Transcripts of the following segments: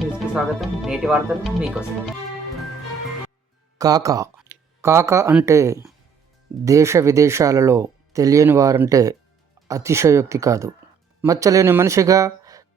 న్యూస్కి స్వాగతం. నేటి వార్తలు మీకోసం. కాక కాక అంటే దేశ విదేశాలలో తెలియని వారంటే అతిశయోక్తి కాదు. మచ్చలేని మనిషిగా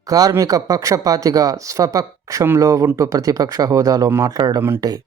కార్మిక పక్షపాతిగా స్వపక్షంలో ఉంటూ ప్రతిపక్ష హోదాలో మాట్లాడడం అంటే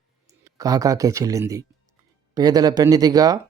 కాకాకే చెల్లింది. పేదల పెన్నిదిగా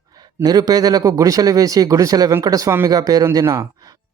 నిరుపేదలకు గుడిసెలు వేసి గుడిసెల వెంకటస్వామిగా పేరొందిన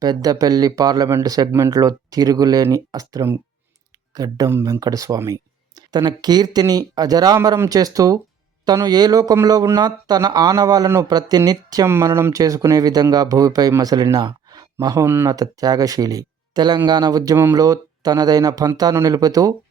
పెద్దపల్లి పార్లమెంటు సెగ్మెంట్లో తిరుగులేని అస్త్రం గడ్డం వెంకటస్వామి. తన కీర్తిని అజరామరం చేస్తూ తను ఏ లోకంలో ఉన్నా తన ఆనవాళ్ళను ప్రతినిత్యం మననం చేసుకునే విధంగా భూమిపై మసలిన మహోన్నత త్యాగశీలి. తెలంగాణ ఉద్యమంలో తనదైన పంతాను నిలుపుతూ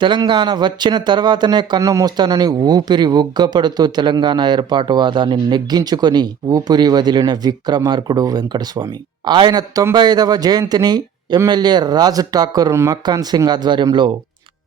తెలంగాణ వచ్చిన తర్వాతనే కన్ను మూస్తానని ఊపిరి ఉగ్గపడుతూ తెలంగాణ ఏర్పాటువాదాన్ని నెగ్గించుకొని ఊపిరి వదిలిన విక్రమార్కుడు వెంకటస్వామి. ఆయన తొంభై ఐదవ జయంతిని ఎమ్మెల్యే రాజ్ ఠాకూర్ మక్కాన్ సింగ్ ఆధ్వర్యంలో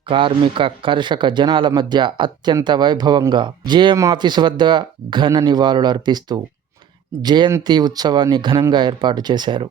కార్మిక కర్షక జనాల మధ్య అత్యంత వైభవంగా జేఎం ఆఫీస్ వద్ద ఘన నివాళులు అర్పిస్తూ జయంతి ఉత్సవాన్ని ఘనంగా ఏర్పాటు చేశారు.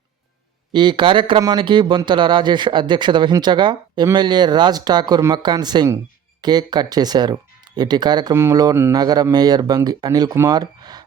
ఈ కార్యక్రమానికి బొంతల రాజేష్ అధ్యక్షత వహించగా MLA Raj Thakur Makkan Singh cake cut చేశారు. ఇటు కార్యక్రమంలో నగర మేయర్ బంగి అనిల్ కుమార్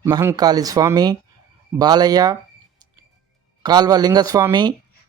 మహంకాళి స్వామి బాలయ్య కాల్వ లింగస్వామి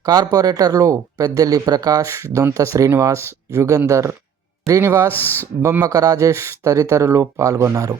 కార్పొరేటర్లు పెద్దెల్లి ప్రకాష్ దొంత శ్రీనివాస్ యుగంధర్ శ్రీనివాస్ బొమ్మక రాజేష్ తదితరులు పాల్గొన్నారు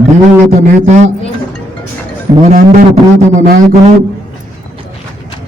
దివంగత నేత మనందరి ప్రియతమ నాయకులు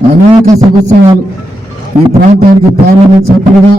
అనేక సంవత్సరాలు ఈ ప్రాంతానికి పార్లమెంట్ సభ్యులుగా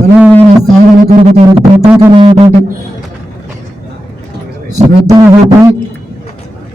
తెలంగాణ సాధన కొరకు దానికి ప్రత్యేకమైనటువంటి శ్రద్ధను చూపి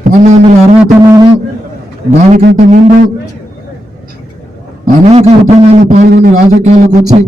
పంతొమ్మిది వందల అరవై తొమ్మిదిలో దానికంటే ముందు అనేక ఉద్యమాల్లో పాల్గొని రాజకీయాల్లోకి వచ్చి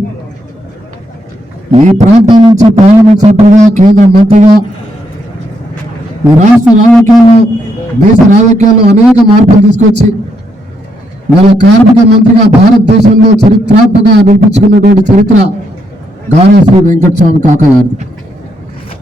ఈ ప్రాంతం నుంచి పార్లమెంట్ సభ్యుడిగా కేంద్ర మంత్రిగా ఈ రాష్ట్ర రాజకీయాల్లో దేశ రాజకీయాల్లో అనేక మార్పులు తీసుకొచ్చి వాళ్ళ కార్మిక మంత్రిగా భారతదేశంలో చరిత్రాత్మక నిలిపించుకున్నటువంటి చరిత్ర గాలి శ్రీ వెంకటస్వామి కాక గారిది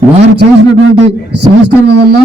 వారు చేసినటువంటి సంస్కరణ వల్ల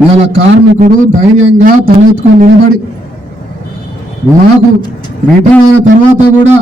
ఇవాళ కార్మికుడు ధైర్యంగా తలెత్తుకొని నిలబడి మాకు రిటైర్ అయిన తర్వాత కూడా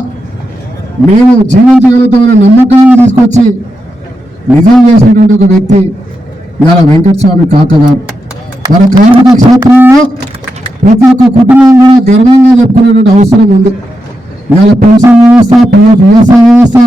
మేము జీవించగలుగుతామనే నమ్మకాన్ని తీసుకొచ్చి నిజం చేసినటువంటి ఒక వ్యక్తి ఇవాళ వెంకటస్వామి కాక గారు మన కార్మిక క్షేత్రంలో ప్రతి ఒక్క కుటుంబం కూడా గర్వంగా చెప్పుకునేటువంటి అవసరం ఉంది. ఇవాళ పెన్షన్ వ్యవస్థ పిఎఫ్ ఈఎస్ఐ వ్యవస్థ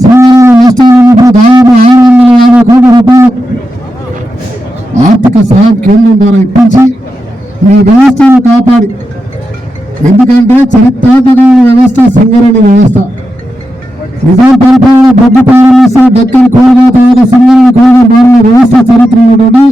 శ్రీరామ నష్టాలు దాదాపు ఆరు వందల యాభై కోట్ల రూపాయలు ఆర్థిక సహాయం కేంద్రం ద్వారా ఇప్పించి ఈ వ్యవస్థను కాపాడి ఎందుకంటే చరిత్రాత్మకమైన వ్యవస్థ సింగరేణి వ్యవస్థ నిజాం పరిపాలన బొగ్గు ప్రారంభిస్తే దక్కన్ కోరుగా తర్వాత సింగరేణి కోరుగా మారిన వ్యవస్థ చరిత్ర ఉన్నటువంటి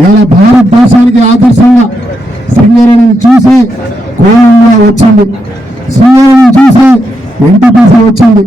ఇలా భారతదేశానికి ఆదర్శంగా సింగరేణిని చూసి కోరుగా వచ్చింది. సింగరేణిని చూసి ఎన్టీపీసీ వచ్చింది.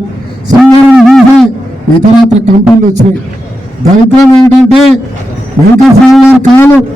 సింగరేణి చూసి ఇతరత్ర కంపెనీలు వచ్చినాయి. దరిద్రం ఏంటంటే వెంకటస్వామి గారు కాదు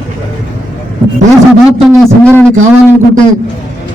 దేశవ్యాప్తంగా సింగరేణి కావాలనుకుంటే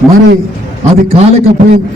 మరి అది కాలేకపోయింది.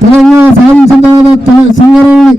తెలంగాణ సాధించిన తర్వాత తెల- సింగరేణి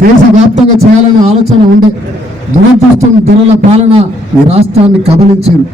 దేశవ్యాప్తంగా చేయాలనే ఆలోచన ఉండే. దురదృష్టం ధరల పాలన ఈ రాష్ట్రాన్ని కబలించింది.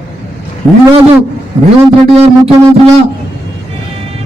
ఈరోజు రేవంత్ రెడ్డి గారు ముఖ్యమంత్రిగా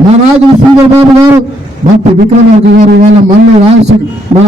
మా నాయకుడు శ్రీధర్ బాబు గారు భక్తి విక్రమార్క గారు ఇవాళ మళ్ళీ రాజశేఖర్ మన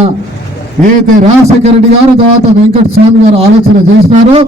ఏదైతే రాజశేఖర రెడ్డి గారు తర్వాత వెంకట స్వామి గారు ఆలోచన చేసినారో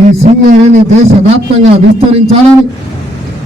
ఈ సింగరేణి దేశవ్యాప్తంగా విస్తరించాలని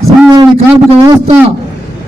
సింగరేణి కార్మిక వ్యవస్థ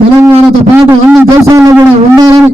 తెలంగాణతో పాటు అన్ని దేశాల్లో కూడా ఉండాలని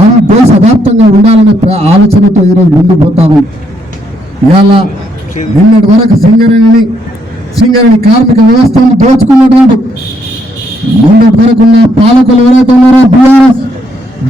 అన్ని దేశవ్యాప్తంగా ఉండాలనే ఆలోచనతో ఈరోజు ముందుకు పోతాము. ఇవాళ నిన్నటి వరకు సింగరేణిని సింగరేణి కార్మిక వ్యవస్థను దోచుకున్నటువంటి ముందు వరకు పాలకులు ఎవరైతే ఉన్నారో బీఆర్ఎస్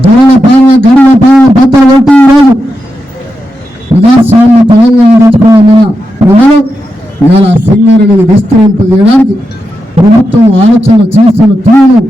దొరల పాలన గడిల పాలన బద్దలు కొట్టి ఈరోజు ప్రజాస్వామ్య తెలంగాణ తెచ్చుకోవడం మన ప్రజలు ఇవాళ సింగర్ అనేది విస్తరింపజేయడానికి ప్రభుత్వం ఆలోచన చేస్తున్న తీరును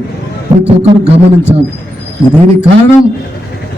ప్రతి ఒక్కరు గమనించాలి. దీనికి కారణం?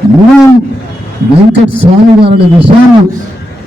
మూలం వెంకట స్వామి గారు అనే విషయాన్ని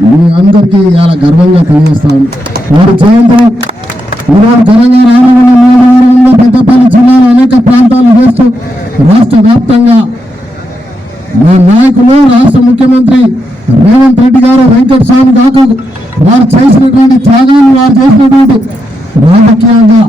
మీ అందరికీ ఇవాళ గర్వంగా తెలియజేస్తాను వారి జయంతి ఈరోజు ఘనంగా రావడం రాష్ట్ర వ్యాప్తంగా మా నాయకులు రాష్ట్ర ముఖ్యమంత్రి రేవంత్ రెడ్డి గారు వెంకట స్వామి కాకు వారు చేసినటువంటి త్యాగాన్ని వారు చేసినటువంటి రాజకీయంగా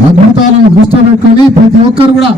అద్భుతాలను దృష్టిలో పెట్టుకొని ప్రతి ఒక్కరు కూడా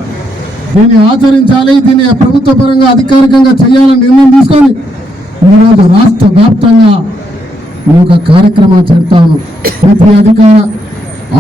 దీన్ని ఆచరించాలి దీన్ని ప్రభుత్వ పరంగా అధికారికంగా చేయాలని నిర్ణయం తీసుకొని ఈరోజు రాష్ట్ర వ్యాప్తంగా ఈ యొక్క కార్యక్రమాలు చేస్తాను ప్రతి అధికార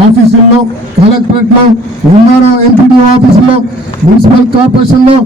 ఆఫీసుల్లో కలెక్టరేట్లో ఎంఆర్ఓ ఎంపీడీ ఆఫీసుల్లో మున్సిపల్ కార్పొరేషన్లో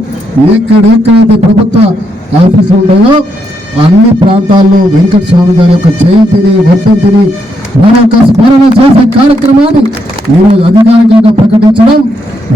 ఎక్కడెక్కడైతే ప్రభుత్వ ఆఫీసులు ఉన్నాయో అన్ని ప్రాంతాల్లో వెంకట స్వామి గారి యొక్క జయంతిని వర్ధంతిని వారి స్మరణ చేసే కార్యక్రమాన్ని ఈరోజు అధికారికంగా ప్రకటించడం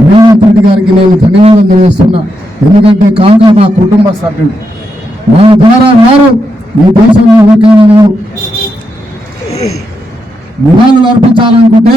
రేవంత్ రెడ్డి గారికి నేను ధన్యవాదాలు తెలియజేస్తున్నా. ఎందుకంటే కాగా మా కుటుంబ సభ్యుడు వారి ద్వారా వారు ఈ దేశంలో ఎవరికైనా నేను నివాళులు అర్పించాలనుకుంటే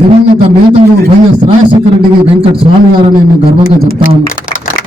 దివంగత నేతలు వైఎస్ రాజశేఖర రెడ్డికి వెంకట స్వామి గారు నేను గర్వంగా చెప్తా ఉన్నాను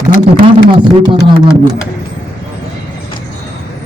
దాంతోపాటు మా శ్రీపాదరావు గారు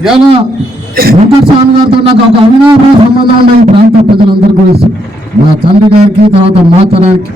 ఇలా వెంకట స్వామి గారితో నాకు ఒక అవినాభ సంబంధం ఉండే ఈ ప్రాంత ప్రజలందరూ కూడా తెలుసు. మా తండ్రి గారికి తర్వాత మా తరానికి.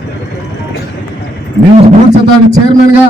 నేను స్పోర్ట్స్ అథారిటీ చైర్మన్గా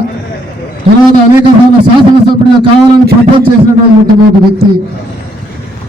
తర్వాత అనేక సార్లు శాసనసభ్యుడిగా కావాలని ప్రపోజ్ చేసినటువంటి మొట్టమొదటి వ్యక్తి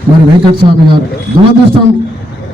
మరి వెంకట స్వామి గారు. దురదృష్టం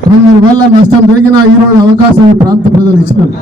కొన్ని వల్ల నష్టం జరిగిన ఈరోజు అవకాశం ఈ ప్రాంత ప్రజలు ఇచ్చినారు.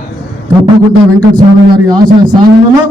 తప్పకుండా వెంకట స్వామి గారి ఆశయ సాధనలో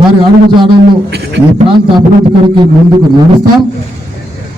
వారి అడుగుజాడల్లో ఈ ప్రాంత అభివృద్ధి కొరకు ముందుకు నడుస్తాం.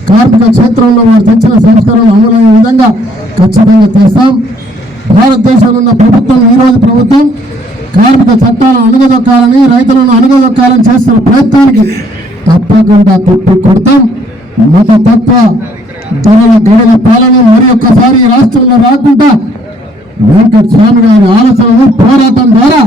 కార్మిక క్షేత్రంలో వారు తెచ్చిన సంస్కరణలు అమలయ్యే విధంగా ఖచ్చితంగా చేస్తాం. భారతదేశంలో ఉన్న ప్రభుత్వం ఈరోజు ప్రభుత్వం కార్మిక చట్టాలను అణగదొక్కాలని రైతులను అణగదొక్కాలని చేస్తున్న ప్రయత్నానికి తప్పకుండా తిప్పి కొడతాం. మత తత్వ ధరల పాలన మరి ఒక్కసారి రాష్ట్రంలో రాకుండా వెంకట స్వామి గారి ఆలోచనలు పోరాటం ద్వారా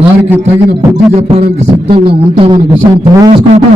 వారికి తగిన బుద్ధి చెప్పడానికి సిద్ధంగా ఉంటామనే విషయం తెలియజేసుకుంటూ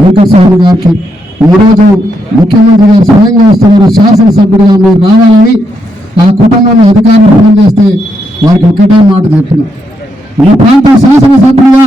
వెంకట స్వామి గారికి ఈరోజు ముఖ్యమంత్రి గారు స్వయంగా వస్తున్నారు. శాసనసభ్యుడిగా మీరు రావాలని ఆ కుటుంబంలో అధికారులు ఫోన్ చేస్తే వారికి ఒకటే మాట చెప్పిన. ఈ ప్రాంత శాసనసభ్యుడిగా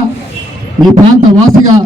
ఈ ప్రాంత వాసిగా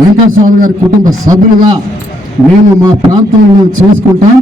వెంకట స్వామి గారి కుటుంబ సభ్యులుగా మేము మా ప్రాంతంలో చేసుకుంటాం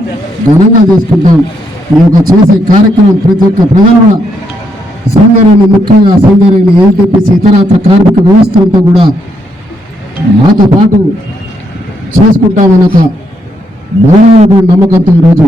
ఘనంగా చేసుకుంటాం. ఈ యొక్క చేసే కార్యక్రమం ప్రతి ఒక్క ప్రజలు కూడా సింగరేణి ముఖ్యంగా సింగరేణి ఏటీపీసీ ఇతరాత్ర కార్మిక వ్యవస్థ అంతా కూడా మాతో పాటు చేసుకుంటామని ఒక బలమైనటువంటి నమ్మకంతో ఈరోజు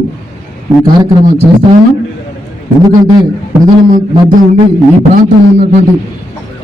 ఈ కార్యక్రమం చేస్తాము ఎందుకంటే ప్రజల మధ్య ఉండి ఈ ప్రాంతంలో ఉన్నటువంటి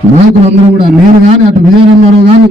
నాయకులందరూ కూడా నేను కానీ అటు విజయనగరంలో కానీ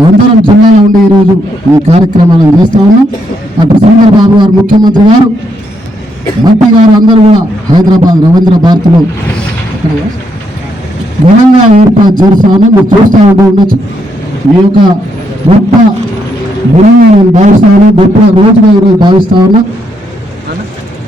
అందరం జిల్లాలో ఉండి ఈరోజు ఈ కార్యక్రమాలను చేస్తా ఉన్నాం. అటు శ్రీధర్ గారు ముఖ్యమంత్రి గారు మట్టి గారు అందరూ కూడా హైదరాబాద్ రవీంద్ర భారతిలో ఘనంగా ఏర్పాటు చేస్తామని మీరు చూస్తూ ఉంటూ ఉండొచ్చు. ఈ యొక్క గొప్ప గురువు నేను భావిస్తాను గొప్ప రోజుగా ఈరోజు భావిస్తా ఉన్నా.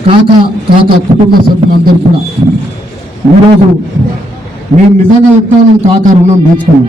కాక కాక కుటుంబ సభ్యులందరూ కూడా. ఈరోజు మేము నిజంగా చెప్తామని కాక రుణం తీర్చుకున్నాం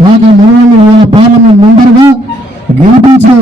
కాగా మనవాళ్ళు ఇవాళ పార్లమెంట్ మెంబర్గా గెలిపించి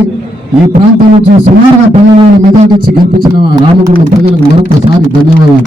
ఈ ప్రాంతం నుంచి సుమారుగా పన్నెండు వేల మెజార్టీ గెలిపించిన రామగుండం ప్రజలకు మరొకసారి ధన్యవాదాలు.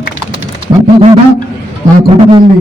తప్పకుండా ఆ కుటుంబాన్ని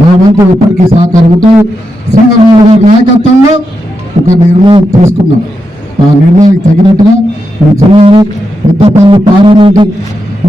మా వంతు ఎప్పటికీ సహకారం ఉంటాయి సింగరేణి గారి నాయకత్వంలో ఒక నిర్ణయం తీసుకున్నాం. ఆ నిర్ణయానికి తగినట్టుగా మీ జిల్లాలో పెద్దపల్లి పార్లమెంట్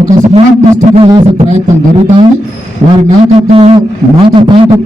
ఒక స్మార్ట్ డిస్టిక్గా చేసే ప్రయత్నం జరుగుతుంది. వారి నాయకత్వంలో మాతో పాటు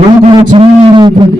యువకులు చిన్నటువంటి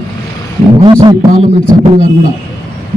వంశీ పార్లమెంట్ సభ్యులు గారు కూడా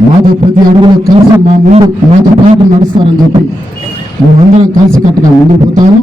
మాతో ప్రతి అడుగులో కలిసి మా ముందు మాతో పాటు నడుస్తారని చెప్పి మేమందరం కలిసి కట్టుగా ముందుకు పోతాను.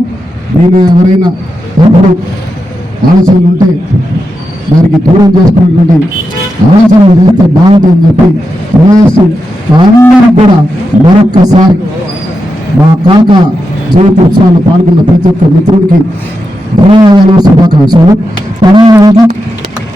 దీని ఎవరైనా ఎప్పుడు ఆలోచనలు ఉంటే దానికి దూరం చేసుకున్నటువంటి ఆలోచనలు చేస్తే బాగుంటుందని చెప్పి తెలియజేస్తూ అందరూ కూడా మరొక్కసారి మా కాక జయంతి ఉత్సవాల్లో పాల్గొన్న ప్రతి ఒక్క మిత్రుడికి ధన్యవాదాలు శుభాకాంక్షలు. పన్నెండు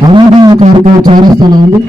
అనాథ కార్యక్రమం చారస్థలం ఉంది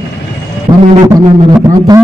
పన్నెండు పన్నెండున్నర ప్రాంతం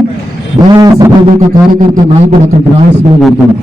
దయచేసి ప్రతి ఒక్క కార్యకర్త నాయకుడు అక్కడికి రావాల్సిందిగా కోరుతున్నాను